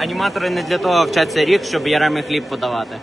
Аніматори не для того вчаться рік, щоб ярами хліб подавати.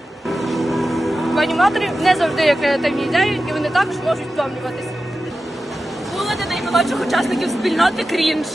В аніматорів не завжди є креативні ідеї, і вони також можуть втомлюватися. Були для наймолодших учасників спільноти крінж.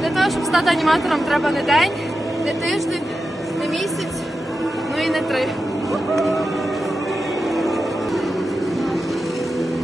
Для того, щоб стати аніматором, треба не день, не тиждень, не місяць, ну і не три.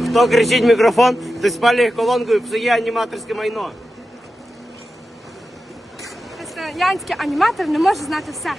Хто кричить в мікрофон, той спалює колонку і псує аніматорське майно. Християнський аніматор не може знати все.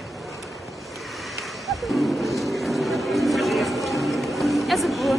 Я забула.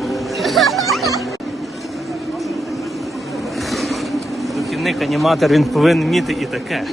Духівник аніматор він повинен вміти і таке.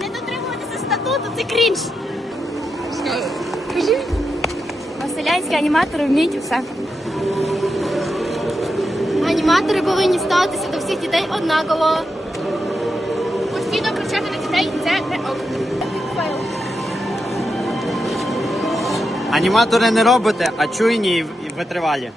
Не дотримуватися статуту це крінж. Селянські аніматори вміють усе. Аніматори повинні ставитися до всіх дітей однаково. Аніматори не робите, а чуйні і витривалі.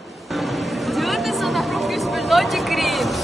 Дивитися на профі спільноті крінж.